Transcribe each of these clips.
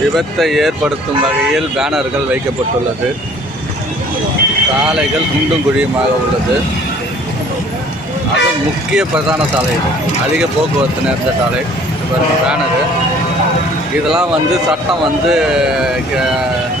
விபத்தை ஏற்படுத்தும் வகையில் பேனர்கள் வைக்கப்பட்டுள்ளது. சாலைகள் குண்டும் குழியுமாக உள்ளது. அது முக்கிய பிரதான சாலை அதிக போக்குவரத்து நேர்ந்த சாலை. பேனரு. இதெல்லாம் வந்து சட்டம் வந்து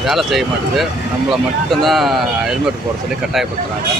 வேலை செய்ய மாட்டுது. நம்மளை மட்டும்தான் ஹெல்மெட் போட சொல்லி கட்டாயப்படுத்துகிறாங்க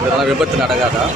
இதெல்லாம் விபத்து நடக்காதான்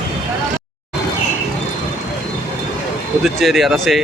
புதுச்சேரி அரசே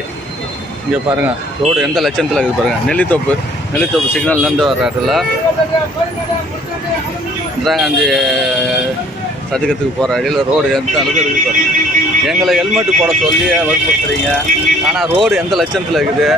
இங்கே பாருங்கள் ரோடு எந்த லட்சத்தில் இருக்குது பாருங்கள் நெல்லித்தோப்பு நெல்லித்தோப்பு சிக்னல்லேருந்து வர்ற இடத்துல இந்திராகாந்தி சதுக்கத்துக்கு போகிற வழியில் ரோடு எந்த அளவுக்கு இருக்குது பாருங்கள் எங்களை ஹெல்மெட்டு போட சொல்லி வற்புறுத்துறீங்க. ஆனால் ரோடு எந்த லட்சத்தில் இருக்குது?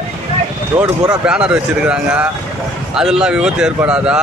ரோடு பூரா பேனர் வச்சுருக்குறாங்க. அதெல்லாம் விபத்து ஏற்படாதா?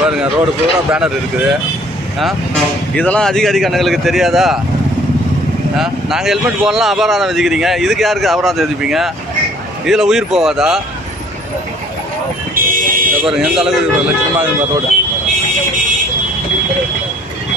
பாருங்கள் ரோடு பூரா பேனர் இருக்குது. ஆ இதெல்லாம் அதிகாரி கண்ணுங்களுக்கு தெரியாதா? நாங்கள் ஹெல்மெட் போடலாம் அபராதம் விதிக்கிறீங்க. இதுக்கு யாருக்கு அபராதம் விதிப்பீங்க? இதில் உயிர் போகாதா? பாருங்க எந்த அளவுக்கு இருக்கு லட்சணமாக இருந்தால் ரோடு.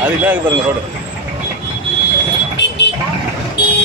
அதுக்கு இருக்கு பாருங்க ரோடு.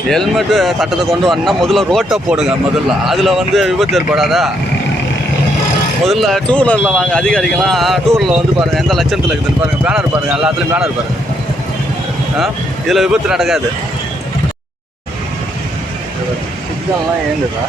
ஹெல்மெட்டு சட்டத்தை கொண்டு வரணும்னா முதல்ல ரோட்டை போடுங்க முதல்ல. அதில் வந்து விபத்து ஏற்படாதா? முதல்ல டூ வீலரில் வாங்க அதிகாரிகள்லாம் டூ வீலரில் வந்து பாருங்கள் எந்த லட்சத்தில் இருக்குதுன்னு பாருங்கள் பேனர் பாருங்கள் எல்லாத்துலேயும் பேனர் பாருங்கள் ஆ? இதில் விபத்து நடக்காது. சிக்னல்லாம் ஏங்குதா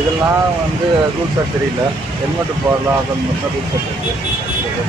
இதெல்லாம் வந்து ரூல்ஸாக தெரியல. ஹெல்மெட் போடலாம் அது மட்டும் ரூல்ஸாக தெரியல.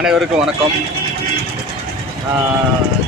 அனைவருக்கும் வணக்கம்.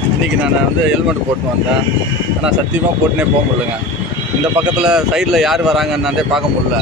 இன்றைக்கி இன்னைக்கு நான் வந்து ஹெல்மெட் போட்டு வந்தேன். ஆனால் சத்தியமாக போட்டுனே போக முடியலங்க. இந்த பக்கத்தில் சைடில் யார் வராங்கன்னாண்டே பார்க்க முடியல.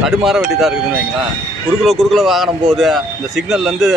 தடுமாற வேண்டியதாக தான் இருக்குதுன்னு வைங்களேன். குறுக்குல குறுக்குல வாகனம் போகுது இந்த சிக்னல்லேருந்து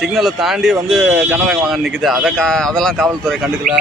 சிக்னலை தாண்டி வந்து கனரக வாகனம் நிற்குது அதை கா அதெல்லாம் காவல்துறை கண்டுக்கல.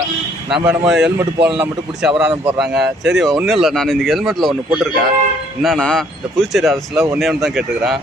நம்ம என்னமோ ஹெல்மெட் போடலாம் மட்டும் பிடிச்சி அபராதம் போடுறாங்க. சரி ஒன்றும் இல்லை. நான் இன்றைக்கி ஹெல்மெட்டில் ஒன்று போட்டிருக்கேன். என்னென்னா இந்த புதுச்சேரி அரசில் ஒன்றே ஒன்று தான் கேட்டுக்கிறேன்.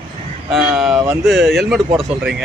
வந்து ஹெல்மெட் போட சொல்கிறீங்க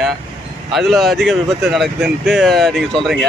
அதில் அதிக விபத்து நடக்குதுன்ட்டு நீங்கள் சொல்கிறீங்க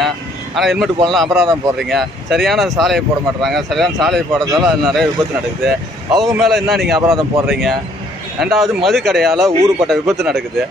ஆனால் ஹெல்மெட் போடலாம் அபராதம் போடுறீங்க. சரியான சாலையை போட மாட்டுறாங்க. சரியான சாலையை போடுறதால நிறைய விபத்து நடக்குது. அவங்க மேலே என்ன நீங்கள் அபராதம் போடுறீங்க? ரெண்டாவது மது கடையால் ஊருப்பட்ட விபத்து நடக்குது.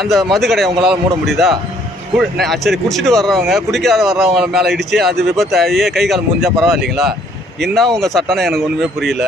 அந்த மது கடையை உங்களால் மூட முடியுதா? கு சரி குடிச்சிட்டு வர்றவங்க குடிக்காத வர்றவங்க மேலே இடித்து அது விபத்து கை கால் முடிஞ்சால் பரவாயில்லைங்களா? என்ன உங்கள் சட்டம்னு எனக்கு ஒன்றுமே புரியல.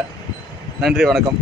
நன்றி வணக்கம்.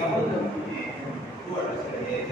Ku harus jadi.